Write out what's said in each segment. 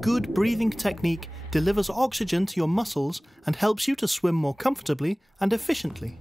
good breathing technique delivers oxygen to your muscles and helps you to swim more comfortably and efficiently.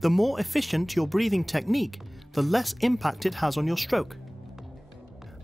The more efficient your breathing technique, the less impact it has on your stroke.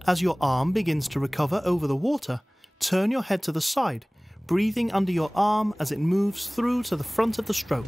As your arm begins to recover over the water, turn your head to the side, breathing under your arm as it moves through to the front of the stroke.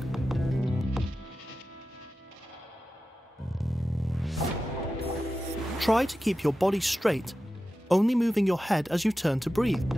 Try to keep your body straight, only moving your head as you turn to breathe.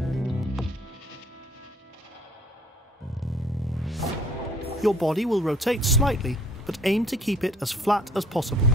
Your body will rotate slightly, but aim to keep it as flat as possible.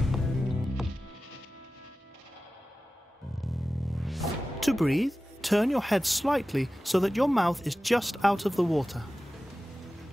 To breathe, turn your head slightly so that your mouth is just out of the water.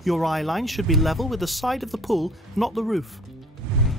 Your eye line should be level with the side of the pool, not the roof.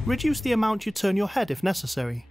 Reduce the amount you turn your head if necessary.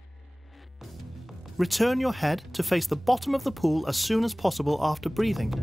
Return your head to face the bottom of the pool as soon as possible after breathing.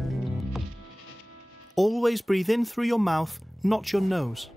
Always breathe in through your mouth, not your nose.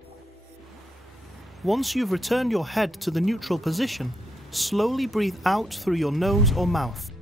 Once you've returned your head to the neutral position, slowly breathe out through your nose or mouth.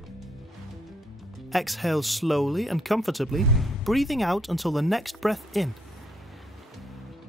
Exhale slowly and comfortably, breathing out until the next breath in.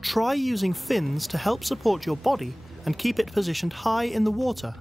Try using fins to help support your body and keep it positioned high in the water